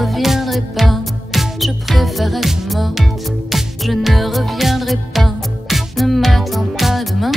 Je reviendrai pas, je préfère être morte. Je ne reviendrai pas, ne m'attends pas demain.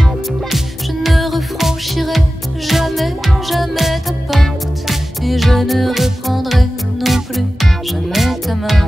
Je ne refranchirai jamais, jamais ta porte. Et je ne reprendrai non plus jamais ta main.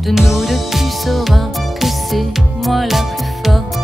De nous deux, tu sauras que c'est moi la plus forte.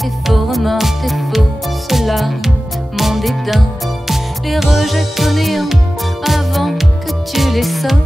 Tes faux remords, tes fausses larmes, mon dédain. Les rejets au néant avant que tu les sortes.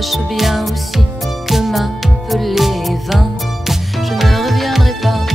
Sache bien aussi que m'appeler vain. Je ne reviendrai pas,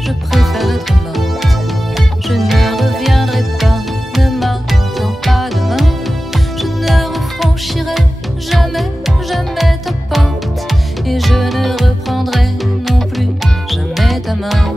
je préfère être morte. Je ne reviendrai pas, ne m'attends pas demain. Je ne refranchirai jamais, jamais ta porte. Et je ne reprendrai non plus jamais ta main.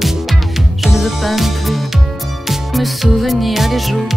Je ne veux pas non plus me souvenir des jours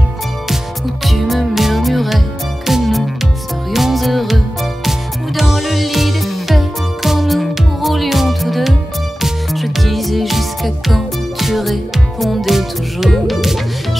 où tu me murmurais Je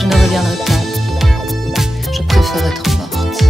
ne reviendrai pas, je préfère être morte.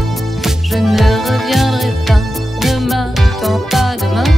Je ne reviendrai pas, demain. m'attends pas demain.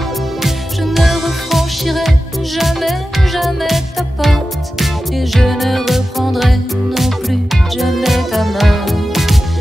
Je ne refranchirai jamais, jamais ta porte. Et je ne reprendrai non plus jamais ta main.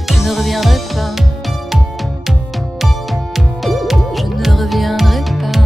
Je ne reviendrai pas. Je ne reviendrai pas.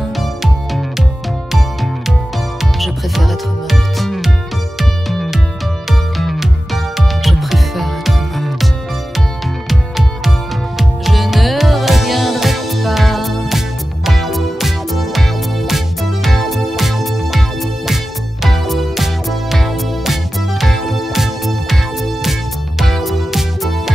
Je préfère être morte.